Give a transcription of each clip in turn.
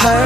हर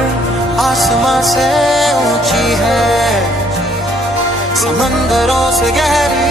आसमां से ऊँची है, समंदरों से गहरी।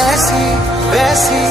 ऐसी वैसी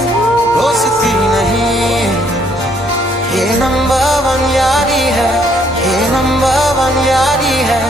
दोस्ती नहीं। ये नंबर वन यारी है, ये नंबर वन यारी है,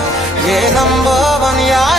ये नंबर वन यारी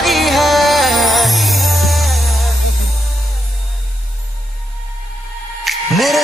मेरे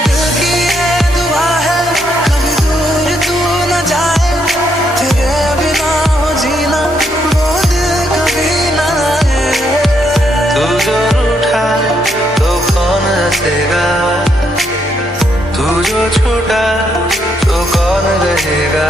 दुआ है कभी तू न जाए, तेरे बिना हो जीना कभी ना जो रूठा तो कौन हंसेगा तू जो छूटा तो कौन रहेगा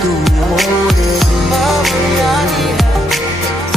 तू मोरे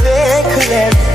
देख ले।